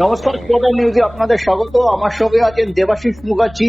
নমস্কার স্পোর্টার নিউজে আপনাদের স্বাগত। আমার সঙ্গে আছেন দেবাশিস মুখার্জি।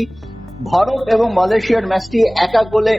ভারত এবং মালয়েশিয়ার ম্যাচটি এক এক গোলে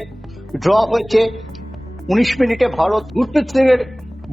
ড্র হয়েছে। উনিশ মিনিটে ভারত গুরপ্রীত সিং এর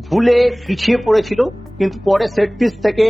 ভুলে পিছিয়ে পড়েছিল, কিন্তু পরে সেট পিস থেকে,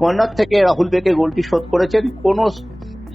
কর্নার থেকে রাহুল বেকে গোলটি শোধ করেছেন। কোন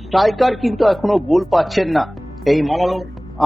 স্ট্রাইকার কিন্তু এখনও গোল পাচ্ছেন না। এই মালালো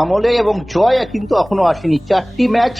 আমলে এবং জয় কিন্তু এখনও আসেনি। চারটি ম্যাচ,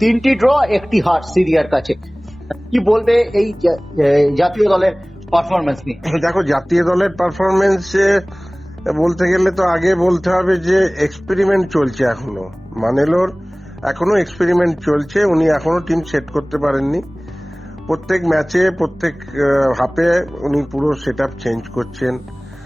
তিনটি ড্র, একটি হার সিরিয়ার কাছে। কি বলবে এই জাতীয় দলের পারফরমেন্স নিয়ে। দেখো, জাতীয় দলের পারফরমেন্স বলতে গেলে তো আগে বলতে হবে যে এক্সপেরিমেন্ট চলছে এখনও। মানেলোর এখনও এক্সপেরিমেন্ট চলছে, উনি এখনও টিম সেট করতে পারেননি। প্রত্যেক ম্যাচে প্রত্যেক হাফে উনি পুরো সেট চেঞ্জ করছেন।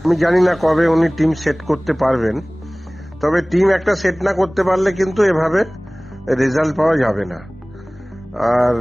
আমি জানি না কবে উনি টিম সেট করতে পারবেন। তবে টিম একটা সেট না করতে পারলে কিন্তু এভাবে রেজাল্ট পাওয়া যাবে না। আর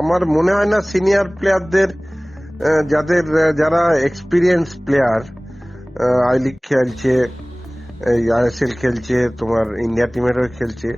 আমার মনে হয় না সিনিয়র প্লেয়ারদের যাদের যারা এক্সপিরিয়েন্স প্লেয়ার আই লিগ খেলছে, এই আইএসএল খেলছে, তোমার ইন্ডিয়া টিমের হয়ে খেলছে,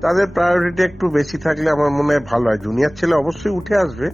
তাদের প্রায়োরিটি একটু বেশি থাকলে আমার মনে হয় ভালো হয়। জুনিয়র ছেলে অবশ্যই উঠে আসবে,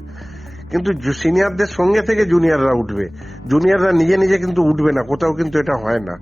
কিন্তু সিনিয়রদের সঙ্গে থেকে জুনিয়ররা উঠবে। জুনিয়ররা নিজে নিজে কিন্তু উঠবে না, কোথাও কিন্তু এটা হয় না।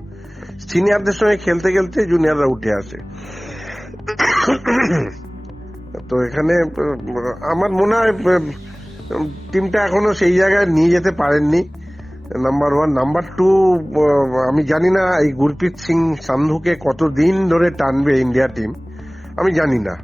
সিনিয়রদের সঙ্গে খেলতে খেলতে জুনিয়ররা উঠে আসে। তো এখানে আমার মনে হয় টিমটা এখনও সেই জায়গায় নিয়ে যেতে পারেননি। নাম্বার ওয়ান নাম্বার টু আমি জানি না এই গুরপ্রীত সিং সান্ধুকে কতদিন ধরে টানবে ইন্ডিয়া টিম। আমি জানি না।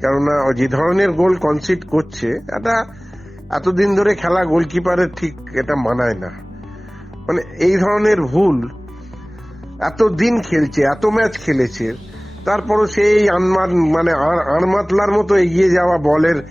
কেননা যে ধরনের গোল কনসিড করছে, এটা এতদিন ধরে খেলা গোলকিপারের ঠিক এটা মানায় না। মানে এই ধরনের ভুল এত দিন খেলছে, এত ম্যাচ খেলেছে, তারপরও সেই আনমান মানে আরমাতলার মতো এগিয়ে যাওয়া বলের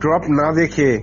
ড্রপ না দেখে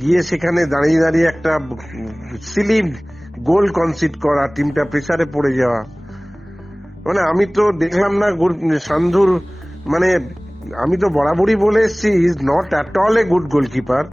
গিয়ে সেখানে দাঁড়িয়ে দাঁড়িয়ে একটা সিলি গোল কনসিড করা টিমটা প্রেসারে পড়ে যাওয়া। মানে আমি তো দেখলাম না সান্ধুর মানে আমি তো বরাবরই বলে এসছি is not at all a good goalkeeper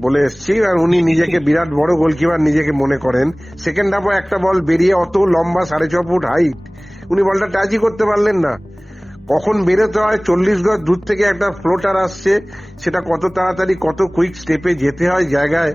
বলে এসছি। আর উনি নিজেকে বিরাট বড় গোলকিপার নিজেকে মনে করেন। সেকেন্ড হাফও একটা বল বেরিয়ে অত লম্বা সাড়ে ছ ফুট হাইট উনি বলটা টাচই করতে পারলেন না। কখন বেরোতে হয়? চল্লিশ গজ দূর থেকে একটা ফ্লোটার আসছে। সেটা কত তাড়াতাড়ি, কত কুইক স্টেপে যেতে হয় জায়গায়?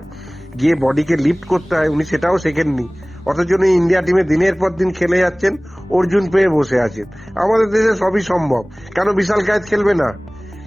গিয়ে বডিকে লিফট করতে হয়। উনি সেটাও শেখেননি। অথচ উনি ইন্ডিয়া টিমে দিনের পর দিন খেলে যাচ্ছেন, অর্জুন পেয়ে বসে আছেন। আমাদের দেশে সবই সম্ভব। কেন বিশাল কায়েত খেলবে না?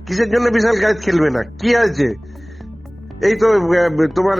কিসের জন্য বিশাল কায়েত খেলবে না? কি আছে? এই তো তোমার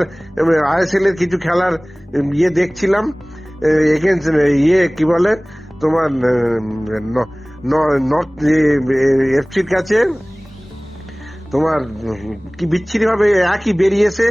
আইএসএল এর কিছু খেলার ইয়ে দেখছিলাম। এগেন্স্ট ইয়ে কি বলে? তোমার নর্থ এফসির কাছে তোমার কি বিচ্ছিরি ভাবে একই বেরিয়েছে,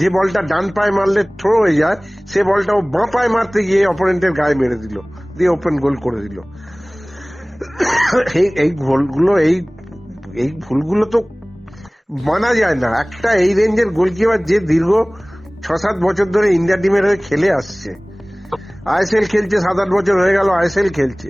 যে বলটা ডান পায়ে মারলে থ্রো হয়ে যায়, সে বলটা ও বাঁ পায়ে মারতে গিয়ে অপোনেন্টের গায়ে মেরে দিল, দিয়ে ওপেন গোল করে দিল। এই এই গোলগুলো এই এই ভুলগুলো তো মানা যায় না। একটা এই রেঞ্জের গোলকিপার যে দীর্ঘ ছ সাত বছর ধরে ইন্ডিয়া টিমের হয়ে খেলে আসছে। আইএসএল খেলছে সাত আট বছর হয়ে গেল, আইএসএল খেলছে।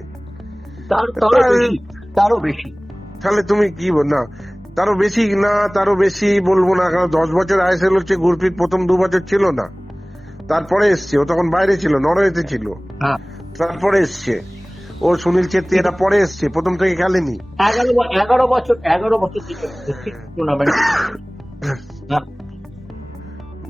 তার তারও বেশি তারও বেশি। তাহলে তুমি কি না তারও বেশি না তারও বেশি বলব না কারণ দশ বছর আইএসএল হচ্ছে গুরপ্রীত প্রথম দু বছর ছিল না। তারপরে এসছে ও তখন বাইরে ছিল নরওয়েতে ছিল। হ্যাঁ। তারপরে এসছে। ও সুনীল ছেত্রী এটা পরে এসছে প্রথম থেকে খেলেনি। এগারো বছর এগারো বছর টুর্নামেন্ট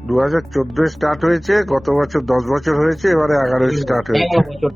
দু হাজার চোদ্দোয় স্টার্ট হয়েছে গত বছর দশ বছর হয়েছে এবারে এগারোয় স্টার্ট হয়েছে। এগারো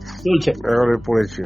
এগারোয় পড়েছে।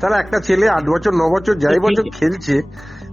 তারা একটা ছেলে আট বছর ন বছর যাই বছর খেলছে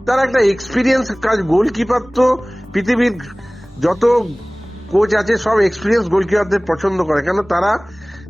তার একটা এক্সপিরিয়েন্স কাজ গোলকিপার তো পৃথিবীর যত কোচ আছে সব এক্সপিরিয়েন্স গোলকিপারদের পছন্দ করে। কেন তারা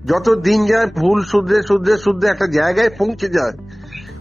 যত দিন যায় ভুল শুধরে শুধরে শুধরে একটা জায়গায় পৌঁছে যায়।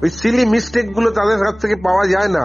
ওই সিলি মিস্টেকগুলো তাদের কাছ থেকে পাওয়া যায় না।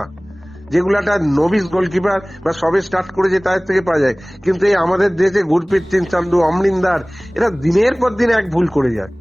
যেগুলো একটা নবিস গোলকিপার বা সবে স্টার্ট করেছে তাদের থেকে পাওয়া যায়। কিন্তু এই আমাদের দেশে গুরপ্রীত সিং চান্দু অমরিন্দার এরা দিনের পর দিন এক ভুল করে যায়।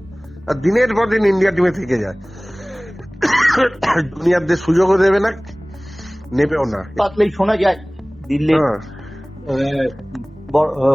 আর দিনের পর দিন ইন্ডিয়া টিমে থেকে যায়। জুনিয়রদের সুযোগও দেবে না নেবেও না। পাতলেই শোনা যায়। দিল্লি হ্যাঁ।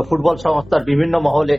ফুটবল সংস্থার বিভিন্ন মহলে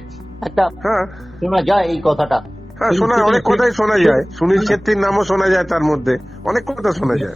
একটা হ্যাঁ। শোনা যায় এই কথাটা। হ্যাঁ শোনা অনেক কথাই শোনা যায়। সুনীল ছেত্রীর নামও শোনা যায় তার মধ্যে। অনেক কথা শোনা যায়।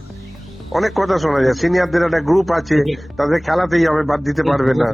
অনেক কথা শোনা যায়। সিনিয়রদের একটা গ্রুপ আছে তাদের খেলাতেই হবে বাদ দিতে পারবে না।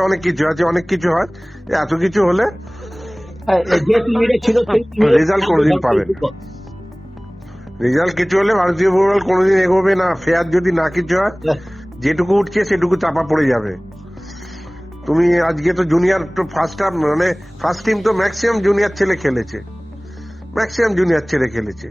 অনেক কিছু আছে অনেক কিছু হয়। এত কিছু হলে হ্যাঁ, Result কোনোদিন পাবে। রেজাল্ট কিছু হলে ভারতীয় ফুটবল কোনোদিন এগোবে না ফেয়ার যদি না কিছু হয় যেটুকু উঠছে সেটুকু চাপা পড়ে যাবে। তুমি আজকে তো জুনিয়র তো ফার্স্ট হাফ মানে ফার্স্ট টিম তো ম্যাক্সিমাম জুনিয়র ছেলে খেলেছে। ম্যাক্সিমাম জুনিয়র ছেলে খেলেছে।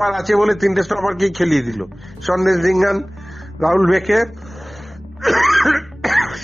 আর আছে বলে তিনটে স্টপারকেই খেলিয়ে দিল। সন্দেশ রিঙ্গান রাহুল বেকে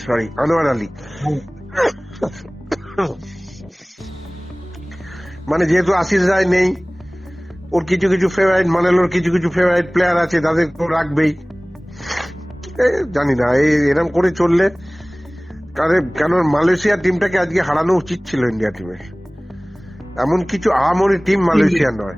সরি আনোয়ার আলী। মানে যেহেতু আশিস রায় নেই ওর কিছু কিছু ফেভারিট মানেলোর কিছু কিছু ফেভারিট প্লেয়ার আছে তাদের তো রাখবেই জানি না এই এরকম করে চললে কারণ কেন মালয়েশিয়া টিমটাকে আজকে হারানো উচিত ছিল ইন্ডিয়া টিমের এমন কিছু আহামরি টিম মালয়েশিয়া নয়।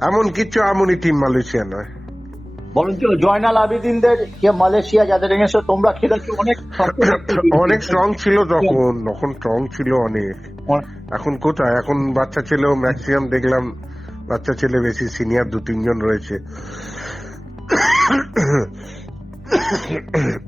এমন কিছু আহামরি টিম মালয়েশিয়া নয়। বরঞ্চ জয়নাল আবেদিনদের যে মালয়েশিয়া যাদের এনেছো তোমরা খেলেছো অনেক অনেক স্ট্রং ছিল তখন তখন স্ট্রং ছিল অনেক। এখন কোথায়? এখন বাচ্চা ছেলেও ম্যাক্সিমাম দেখলাম বাচ্চা ছেলে বেশি সিনিয়র দু তিনজন রয়েছে।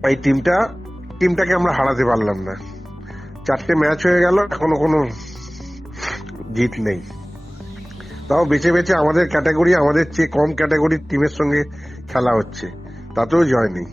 এই টিমটা টিমটাকে আমরা হারাতে পারলাম না। চারটে ম্যাচ হয়ে গেল, এখনও কোনো জিত নেই। তাও বেছে বেছে আমাদের ক্যাটাগরি আমাদের চেয়ে কম ক্যাটাগরির টিমের সঙ্গে খেলা হচ্ছে। তাতেও জয় নেই।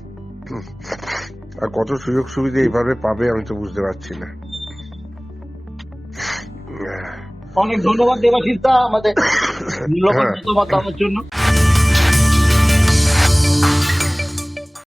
আর কত সুযোগ সুবিধা এইভাবে পাবে আমি তো বুঝতে পারছি না। অনেক ধন্যবাদ দেবাশিস দা আমাদের মূল্যবান। মতামত দেওয়ার জন্য